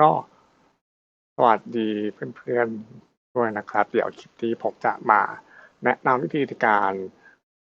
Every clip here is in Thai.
ก็สวัสดีเพื่อนๆด้วยนะครับ เดี๋ยวคลิปนี้ผมจะมาแนะนำวิธีการ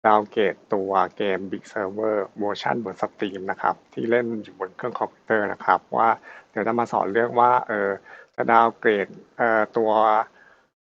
ดาวเกรดตัวเกม Big Server เวอร์ชันบนสตรีมนะครับ ที่เล่นอยู่บนเครื่องคอมพิวเตอร์นะครับ ว่าเดี๋ยวจะมาสอนเรื่องว่าเออจะดาวเกรดเอ่อตัว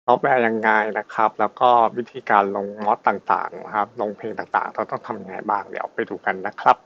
ซอฟต์แวร์ยังไงนะครับ แล้วก็วิธีการลงมอดต่างๆนะครับ ลงเพลงต่างๆเราต้องทำยังไงบ้างเดี๋ยวไปดูกันนะครับ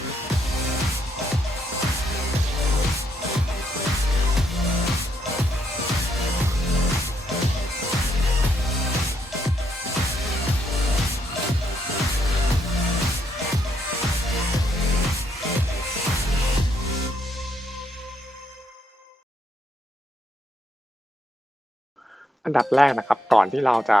อันดับแรกนะครับ ก่อนที่เราจะ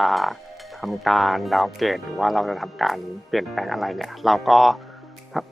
ทำการดาวเกรดหรือว่าเราจะทำการเปลี่ยนแปลงอะไรเนี่ย เราก็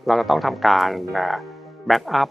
เราจะต้องทำการแบ็กอัพ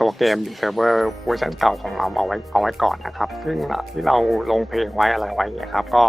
ตัวเกมเซิร์ฟเวอร์เวอร์ชันเก่าของเราเอาไว้เอาไว้ก่อนนะครับ ซึ่งที่เราลงเพลงไว้อะไรไว้เนี่ยครับ ก็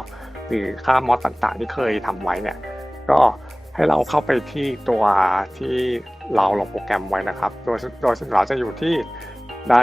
หรือค่ามอดต่างๆ ที่เคยทำไว้เนี่ย ก็ให้เราเข้าไปที่ตัวที่เราลงโปรแกรมไว้นะครับ โดยโดยเราจะอยู่ที่ ได้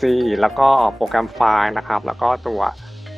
ซีแล้วก็โปรแกรมไฟล์นะครับ แล้วก็ตัว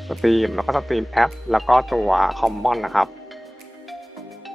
สตรีมแล้วก็สตรีมแอปแล้วก็ตัวคอมมอนนะครับ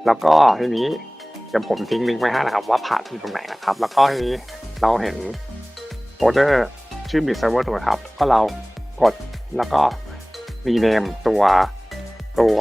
แล้วก็ทีนี้เดี๋ยวผมทิ้งลิงก์ไว้ให้นะครับ ว่าผ่านที่ตรงไหนนะครับ แล้วก็ทีนี้เราเห็นโฟลเดอร์ชื่อ Bit Server ถูกไหมครับ ก็เรากดแล้วก็รีเนมตัวตัว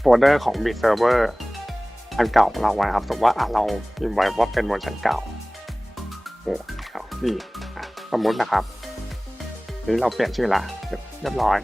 โฟลเดอร์ของ Bit Server อันเก่าของเราไว้ครับสมมติว่าเราพิมพ์ไว้ว่าเป็นเวอร์ชันเก่าโอ้ นี่สมมตินะครับนี้เราเปลี่ยนชื่อละเรียบร้อย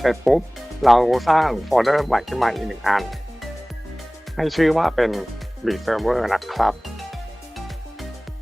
เสร็จปุ๊บเราสร้างโฟลเดอร์ใหม่ขึ้นมาอีกหนึ่งอัน ให้ชื่อว่าเป็น b server นะครับ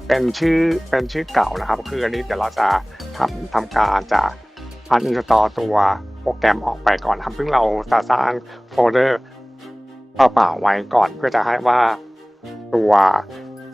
เป็นชื่อเป็นชื่อเก่านะครับ คืออันนี้เดี๋ยวเราจะทำทำการจะพันอินสตอลตัวโปรแกรมออกไปก่อนครับซึ่งเราจะสร้างโฟลเดอร์เปล่าๆไว้ก่อน เพื่อจะให้ว่าตัว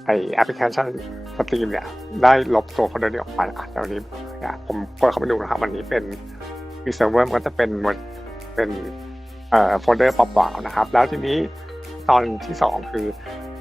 ไอแอปพลิเคชัน สตรีมเนี่ยได้ลบตัวโฟเดอร์นี้ออกไปอะเดี๋ยวนี้ผมกดเข้าไปดูนะครับวันนี้เป็นมีเซิร์ฟเวอร์มันก็จะเป็นเป็นเอ่อโฟลเดอร์เปล่าๆนะครับ แล้วทีนี้ตอนที่ 2 คือ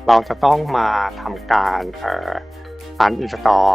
เราจะต้องมาทำการเอ่ออันอินสตอล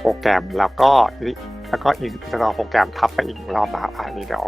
โปรแกรมแล้วก็แล้วก็อินสตอลโปรแกรมทับไปอีกรอบนะครับอันนี้เดี๋ยว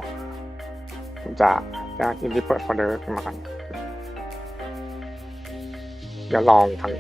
ผมจะจะอินที่เปิดโฟลเดอร์ขึ้นมากันเดี๋ยวลองทาง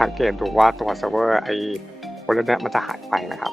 สังเกตดูว่าตัวเซิร์ฟเวอร์ไอโฟลเดอร์นี้มันจะหายไปนะครับ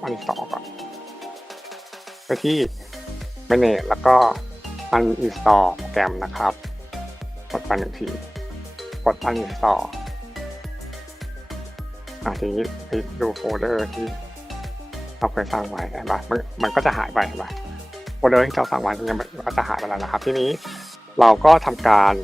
อันนี้ต่อก่อนไปที่ manage แล้วก็ uninstall โปรแกรมนะครับกดไปหนึ่งทีกด uninstall อะทีนี้ไปดูโฟลเดอร์ที่เราเคยสร้างไว้เห็นปะมันมันก็จะหายไปเห็นปะโฟลเดอร์ที่เราสร้างไว้เนี่ยมันก็จะหายไปแล้วนะครับ ทีนี้เราก็ทำการ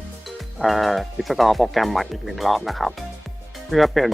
อ่อ install โปรแกรมใหม่อีกหนึ่งรอบนะครับ เพื่อเป็น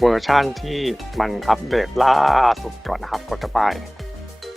เวอร์ชันที่มันอัปเดตล่าสุดก่อนนะครับ กดไป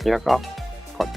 นี่แล้วก็กด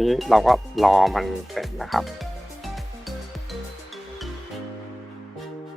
นี้เราก็รอมันเสร็จนะครับ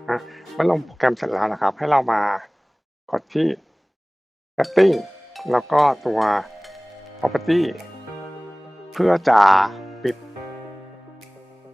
นะเมื่อลงโปรแกรมเสร็จแล้วนะครับ ให้เรามากดที่ setting แล้วก็ตัว property เพื่อจะ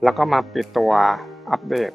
แล้วก็มาปิดตัวอัปเดต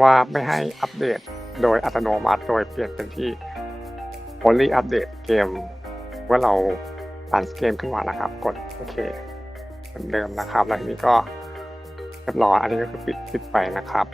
ว่าไม่ให้อัปเดตโดยอัตโนมัติโดยเปลี่ยนเป็นที่ only update เกมเมื่อเราอ่นเกมขึ้นมานะครับ กดโอเคเหมือนเดิมนะครับแล้วทีนี้ก็เรียบร้อยอันนี้ก็คือปิดปิดไปนะครับ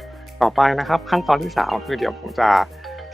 ต่อไปนะครับ ขั้นตอนที่สามคือเดี๋ยวผมจะ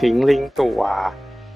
ทิ้งลิงก์ตัว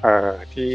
เอ่อที่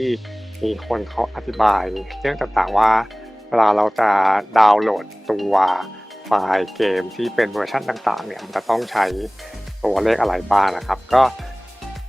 มีคนเขาอธิบายเรื่องต่างๆว่า เวลาเราจะดาวน์โหลดตัว ไฟล์เกมที่เป็นเวอร์ชันต่างๆเนี่ยมันจะต้องใช้ตัวเลขอะไรบ้างนะครับ ก็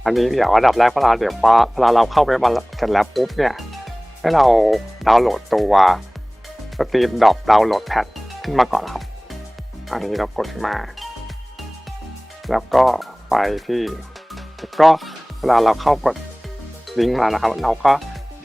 อันนี้เดี๋ยวอันดับแรกเวลาเดี๋ยวว่าเวลาเราเข้าไปมาเสร็จแล้วปุ๊บเนี่ยให้เราดาวน์โหลดตัวสตรีมดอปดาวน์โหลดแพทขึ้นมาก่อนครับ อันนี้เรากดขึ้นมา แล้วก็ไปที่ก็เวลาเราเข้ากดลิงก์มานะครับ เราก็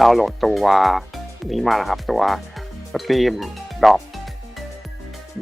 ดาวน์โหลดตัวนี้มานะครับ ตัวสตรีมดอป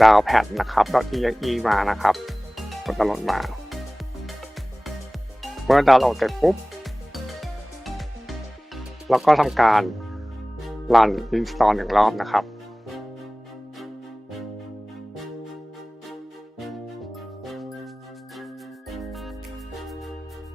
ดาวแพดนะครับ .exe มานะครับกดดาวน์โหลดมาเมื่อดาวน์โหลดเสร็จปุ๊บเราก็ทำการรัน install หนึ่งรอบนะครับ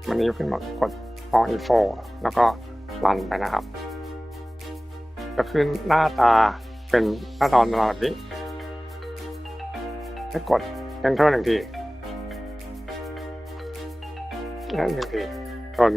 มันนี้ขึ้นมากด on info แล้วก็รันไปนะครับ จะขึ้นหน้าตาเป็นหน้าตอนแบบนี้ ให้กด enter หนึ่งทีแล้วหนึ่งทีจน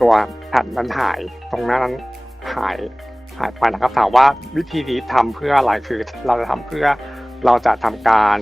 ตัวแผ่นมันหายตรงนั้นหายหายไปนะครับถามว่าวิธีนี้ทำเพื่ออะไรคือเราจะทำเพื่อเราจะทำการ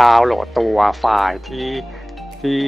ดาวน์โหลดตัวไฟล์ที่ที่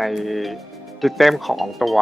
ในซิสเต็มของตัว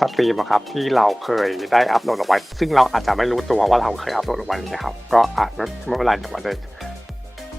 สตรีมครับที่เราเคยได้อัปโหลดเอาไว้ ซึ่งเราอาจจะไม่รู้ตัวว่าเราเคยอัปโหลดเอาไว้นะครับ ก็อาจไม่ไม่เป็นไรเดี๋ยวมันจะ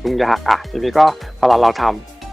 ยุ่งยากอะทีนี้ก็พอเราเราท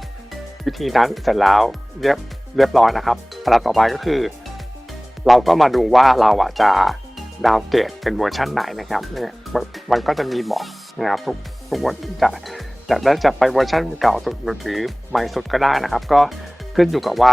ำวิธีนั้นเสร็จแล้วเรียบเรียบร้อยนะครับระดับต่อไปก็คือ เราก็มาดูว่าเราอะจะดาวเกรดเป็นเวอร์ชันไหนนะครับเนี่ยมันก็จะมีบอกนะครับทุกทุกวันจะจะได้จะไปเวอร์ชันเก่าสุดหรือใหม่สุดก็ได้นะครับ ก็ขึ้นอยู่กับว่า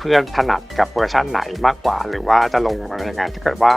เพื่อนๆถนัดกับเวอร์ชันไหนมากกว่า หรือว่าจะลงอะไรยังไงถ้าเกิดว่า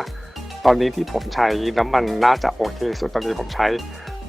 ตอนนี้ที่ผมใช้แล้วมันน่าจะโอเคสุดตอนนี้ผมใช้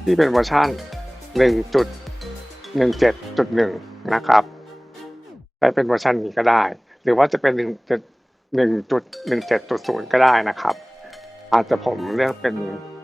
ที่เป็นเวอร์ชัน 1.17.1 นะครับได้เป็นเวอร์ชันนี้ก็ได้ หรือว่าจะเป็น1.17.0 ก็ได้นะครับ อาจจะผมเลือกเป็น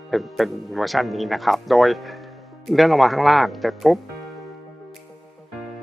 เป็นเป็นเวอร์ชันนี้นะครับ โดยเลื่อนลงมาข้างล่างเสร็จปุ๊บ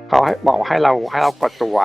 เขาให้บอกให้เราให้เรากดตัว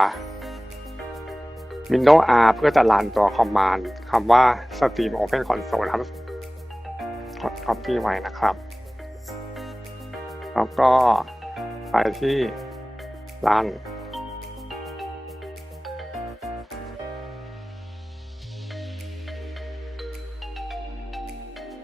Windows R เพื่อจะรันตัว command คำว่า Steam Open Console ครับกด copy ไว้นะครับ แล้วก็ไปที่รัน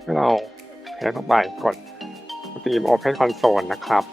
ให้เราเพจเข้าไปกด Steam Open Console นะครับ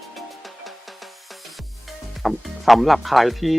สำหรับใครที่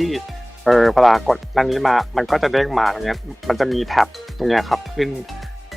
เออเวลากดนั่นนี้มา มันก็จะเด้งมาตรงเนี้ย มันจะมีแท็บตรงเนี้ยครับ ขึ้น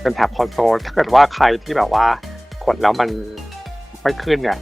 เป็นแท็บคอนโซล ถ้าเกิดว่าใครที่แบบว่ากดแล้วมันไม่ขึ้นเนี่ย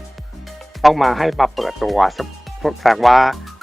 ต้องมาให้มาเปิดตัวแสดงว่า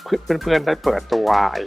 เพื่อนๆได้เปิดตัวไอ้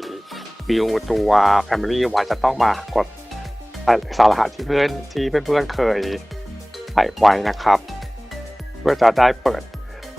บิวตัว Family ไว้จะต้องมากดสารหัสที่เพื่อนที่เพื่อนๆเคยใส่ไว้นะครับ เพื่อจะได้เปิด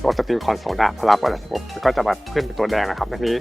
ตัวสตรีมคอนโซลนะพอเราเปิดระบบก็จะแบบขึ้นเป็นตัวแดงนะครับทีนี้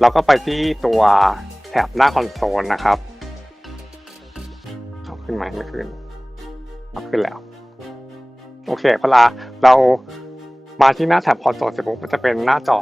เราก็ไปที่ตัวแถบหน้าคอนโซลนะครับเอาขึ้นไหมไม่ขึ้นเอาขึ้นแล้ว โอเคเวลาเรา มาที่หน้าแถบคอนโซลเสร็จปุ๊บมันจะเป็นหน้าจอ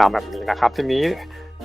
ดำๆแบบนี้นะครับ ทีนี้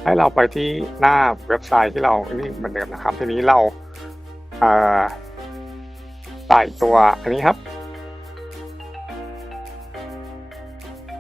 ให้เราไปที่หน้าเว็บไซต์ที่เรานี่เหมือนเดิมนะครับ ทีนี้เราใส่ตัวอันนี้ครับ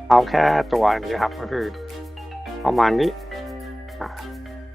เอาแค่ตัวอันนี้ครับก็คือประมาณนี้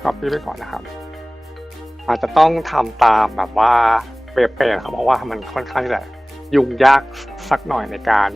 ก็พี่ไปก่อนนะครับ อาจจะต้องทำตามแบบว่าเป๊ะๆครับเพราะว่ามันค่อนข้างที่จะ ยุ่งยากสักหน่อยในการ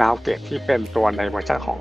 ดาวเกรดที่เป็นตัวในเวอร์ชันของ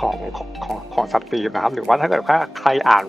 ของของของของสตรีมนะครับหรือว่าถ้าเกิดว่าใครอ่าน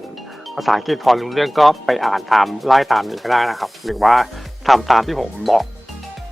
ภาษาอังกฤษพอรู้เรื่องก็ไปอ่านตามไล่ตามนี้ก็ได้นะครับ หรือว่าทำตามที่ผมบอก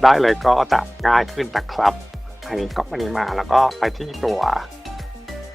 ได้เลยก็จะง่ายขึ้นนะครับอันนี้ก็อันนี้มาแล้วก็ไปที่ตัว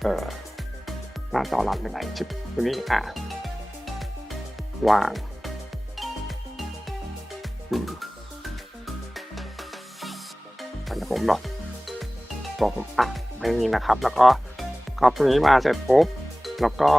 เอ่อหน้าจอเราเป็นไหนชิปตัวนี้อะวาง อืมอันนี้ผมบอกบอกผมอะไม่มีนะครับ แล้วก็กรอบตรงนี้มาเสร็จปุ๊บ แล้วก็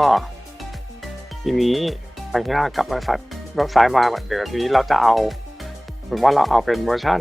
ทีนี้ไปที่หน้ากลับมาใส่เว็บไซต์มาเหมือนเดิมทีนี้เราจะเอาสมมติว่าเราเอาเป็นเวอร์ชัน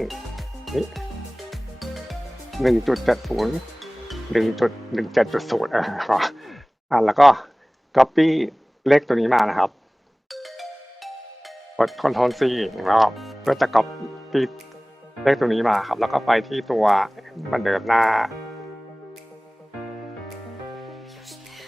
นี้หนึ่งจุดเจ็ดศูนย์หนึ่งจุดหนึ่งเจ็ดจุดศูนย์อะอะแล้วก็ copy เลขตัวนี้มานะครับกด Ctrl C หนึ่งรอบเพื่อจะ copy เลขตัวนี้มาครับ แล้วก็ไปที่ตัวเหมันเดิมหน้า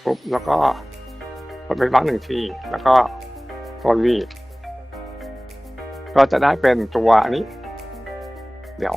ปุ๊บแล้วก็กดเป็นบล็อกหนึ่งทีแล้วก็ตัว V ก็จะได้เป็นตัวอันนี้ เดี๋ยว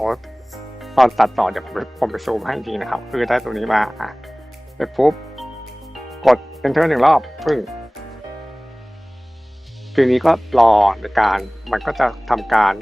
ตอนตัดต่อเดี๋ยวผมไปผมไปซูมให้ทีนะครับ คือได้ตัวนี้มาอะไปปุ๊บกด enter หนึ่งรอบปึ้งทีนี้ก็รอในการมันก็จะทำการ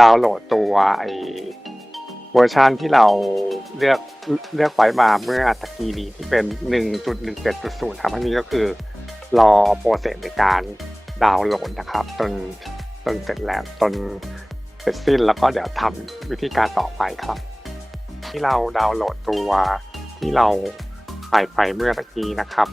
ดาวน์โหลดตัวไอเวอร์ชันที่เราเลือกเลือกไว้มาเมื่อตะกี้นี้ที่เป็น 1.17.0 ครับอันนี้ก็คือรอโปรเซสในการดาวน์โหลดนะครับจนจนเสร็จแล้วจนเสร็จสิ้นแล้วก็เดี๋ยวทำวิธีการต่อไปครับ ที่เราดาวน์โหลดตัวที่เราใส่ไปเมื่อตะกี้นะครับ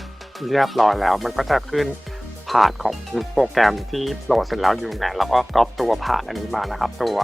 เรียบร้อยแล้วมันก็จะขึ้น ผ่านของโปรแกรมที่โหลดเสร็จแล้วอยู่ไหนแล้วก็ก๊อปตัวผ่านอันนี้มานะครับ ตัว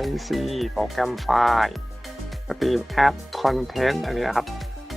IC โปรแกรมไฟล์ Steam App Content อันนี้นะครับ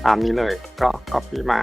ตามนี้เลยก็ Copy มา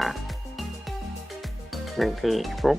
หนึ่งทีปุ๊บ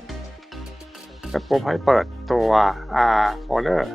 เสร็จปุ๊บให้เปิดตัวอ่าโฟลเดอร์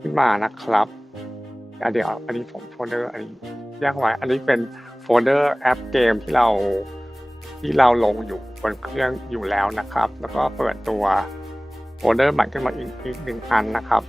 ขึ้นมานะครับอะเดี๋ยวอันนี้ผมโฟลเดอร์อันนี้แยกไว้ อันนี้เป็นโฟลเดอร์แอปเกมที่เรา ที่เราลงอยู่บนเครื่องอยู่แล้วนะครับ แล้วก็เปิดตัวโฟลเดอร์ใหม่ขึ้นมาอีกอีกหนึ่งอันนะครับ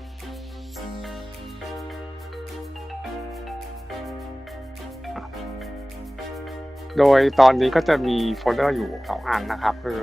โดยตอนนี้ก็จะมีโฟลเดอร์อยู่สองอันนะครับคือ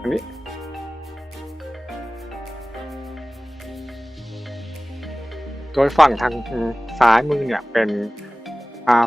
อันนี้ โดยฝั่งทางซ้ายมือเนี่ยเป็น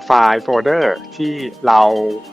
ไฟล์โฟลเดอร์ที่เรา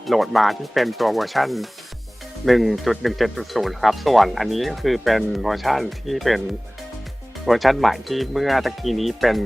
โหลดมาที่เป็นตัวเวอร์ชัน1.17.0 ครับ ส่วนอันนี้ก็คือเป็นเวอร์ชันที่เป็นเวอร์ชันใหม่ที่เมื่อตะกี้นี้เป็น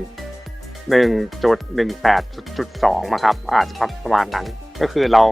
1.18.2มาครับ อาจจะประมาณนั้น ก็คือเรา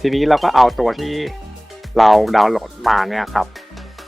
ทีนี้เราก็เอาตัวที่เราดาวน์โหลดมาเนี่ยครับ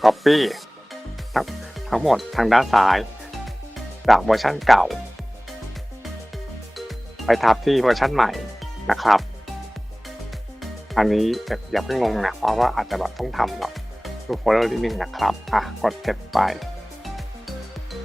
Copy ทั้งทั้งหมดทางด้านซ้าย จากเวอร์ชันเก่า ไปทับที่เวอร์ชันใหม่นะครับ อันนี้อย่าอย่าเพิ่งงงนะ เพราะว่าอาจจะแบบต้องทำแบบดูโฟลเดอร์นิดนึงนะครับ อะ กดเก็บไป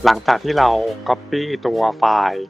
หลังจากที่เรา Copy ตัวไฟล์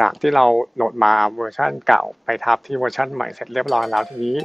จากที่เราโหลดมาเวอร์ชันเก่า ไปทับที่เวอร์ชันใหม่เสร็จเรียบร้อยแล้วทีนี้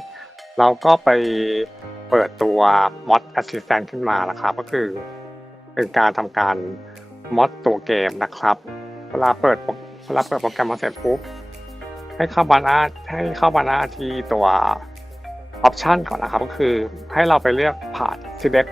เราก็ไปเปิดตัว Mod Assistant ขึ้นมานะครับ ก็คือเป็นการทำการมอดตัวเกมนะครับ เวลาเปิดเวลาเปิดโปรแกรมมาเสร็จปุ๊บ ให้เข้ามาหน้าให้เข้ามาหน้าที่ตัว Option ก่อนนะครับก็คือให้เราไปเลือกผ่าน select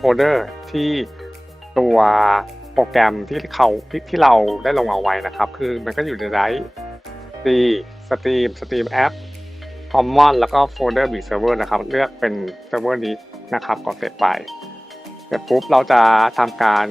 folder ที่ตัวโปรแกรมที่เขาที่ที่เราได้ลงเอาไว้นะครับ คือมันก็อยู่ในไดร์ดีสตรีมสตรีมแอป common แล้วก็โฟลเดอร์ b server นะครับ เลือกเป็นเซิร์ฟเวอร์นี้นะครับกดเสร็จไปเสร็จปุ๊บเราจะทำการ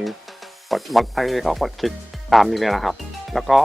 กดมอดอันนี้ก็กดคลิกตามนี้เลยนะครับ แล้วก็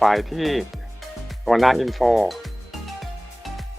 ไปที่ตัวหน้า info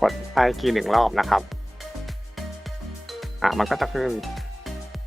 กดไอคีย์หนึ่งรอบนะครับ อะมันก็จะขึ้น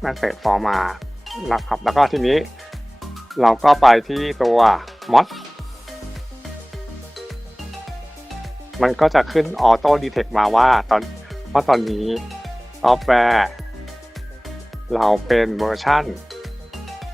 แมสเซจฟอร์มานะครับ แล้วก็ทีนี้เราก็ไปที่ตัว mod มันก็จะขึ้นออโต้ดีเทคมาว่าตอนว่าตอนนี้ซอฟต์แวร์ เราเป็นเวอร์ชัน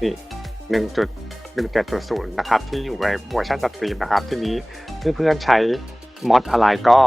นี่หนึ่งจุด หนึ่งเจ็ดจุดศูนย์นะครับที่อยู่ในเวอร์ชันสตรีมนะครับ ทีนี้เพื่อนๆใช้มอดอะไรก็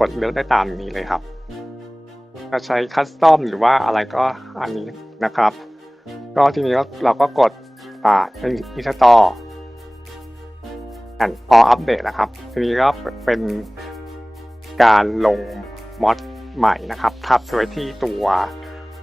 กดเลือกได้ตามนี้เลยครับจะใช้คัสตอมหรือว่าอะไรก็อันนี้นะครับ ก็ทีนี้เราก็กดอ่า install and all update นะครับ ทีนี้ก็เป็นการลงมอดใหม่นะครับทับไว้ที่ตัว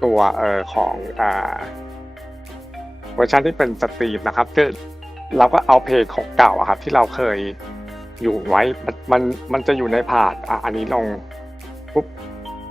ตัวเอ่อของอ่า วอร์ชันที่เป็นสตรีมนะครับคือเราก็เอาเพจของเก่าอะครับที่เราเคยอยู่ไว้มันมันจะอยู่ในพาดอะอันนี้ลงปุ๊บ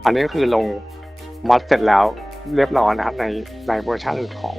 อันนี้ก็คือลงมอดเสร็จแล้วเรียบร้อยนะครับในในเวอร์ชันของ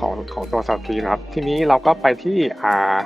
ของของตัวสตรีมนะครับ ทีนี้เราก็ไปที่อ่า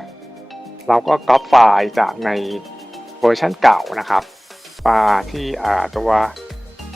เราก็ก๊อปไฟล์จากในเวอร์ชันเก่านะครับมาที่อ่าตัว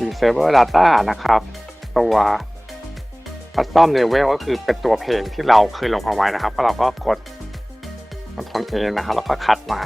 receiver data นะครับ ตัว custom level ก็คือเป็นตัวเพลงที่เราเคยลงเอาไว้นะครับก็เราก็กด Ctrl A นะครับแล้วก็คัดมา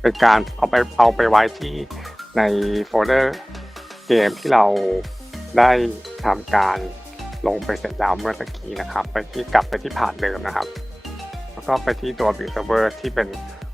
เป็นการเอาไปเอาไปไว้ที่ในโฟลเดอร์เกมที่เราได้ทำการลงไปเสร็จแล้วเมื่อตะกี้นะครับ ไปที่กลับไปที่ผ่านเดิมนะครับ แล้วก็ไปที่ตัว build server ที่เป็น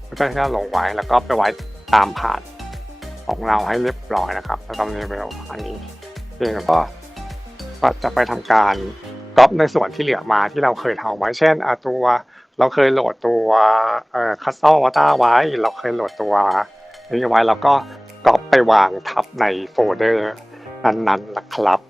เวอร์ชันที่เราลงไว้แล้วก็ไปไว้ตามผ่านของเราให้เรียบร้อยนะครับแล้วก็เลเวลอันนี้เองแล้วก็ จะไปทำการก๊อปในส่วนที่เหลือมาที่เราเคยทำไว้ เช่นอะตัวเราเคยโหลดตัวคัสตอมวาต้าไว้ เราเคยโหลดตัวนี้ไว้แล้วก็ก๊อปไปวางทับในโฟลเดอร์นั้นๆนะครับ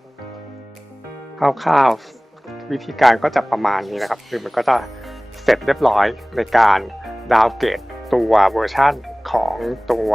คร่าวๆวิธีการก็จะประมาณนี้นะครับ คือมันก็จะเสร็จเรียบร้อยในการดาวเกรดตัวเวอร์ชันของตัว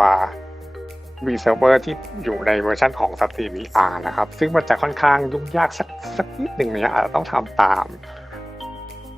v server ที่อยู่ในเวอร์ชันของ Stream VR นะครับ ซึ่งมันจะค่อนข้างยุ่งยากสักสักนิดหนึ่งเนี่ยอาจจะต้องทำตาม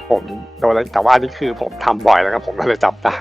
ผมโดนแล้วแต่ว่านี่คือผมทำบ่อยแล้วก็ผมก็เลยจำได้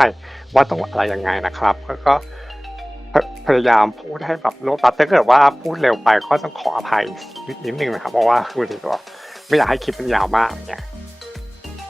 ว่าต้องอะไรยังไงนะครับแล้วก็พยายามพูดให้แบบโลตัสถ้าเกิดว่าพูดเร็วไปก็ต้องขออภัยนิดนิดนึงนะครับ เพราะว่าคุณทีก็ไม่อยากให้คลิปมันยาวมากเนี่ย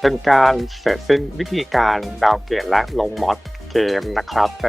เป็นการเสร็จสิ้นวิธีการดาวเกรดและลงมอดเกมนะครับใน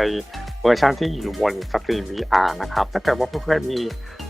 เวอร์ชันที่อยู่บนสตรีม VR นะครับถ้าเกิดว่าเพื่อนๆมี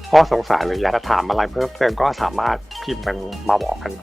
ข้อสงสัยหรืออยากจะถามอะไรเพิ่มเติมก็สามารถพิมพ์มันมาบอกกัน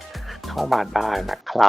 เข้ามาได้นะครับ